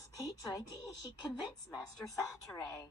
Nora's Pete's idea she convinced Master Saturday.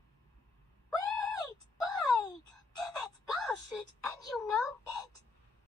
Wait, boy! That's bullshit, and you know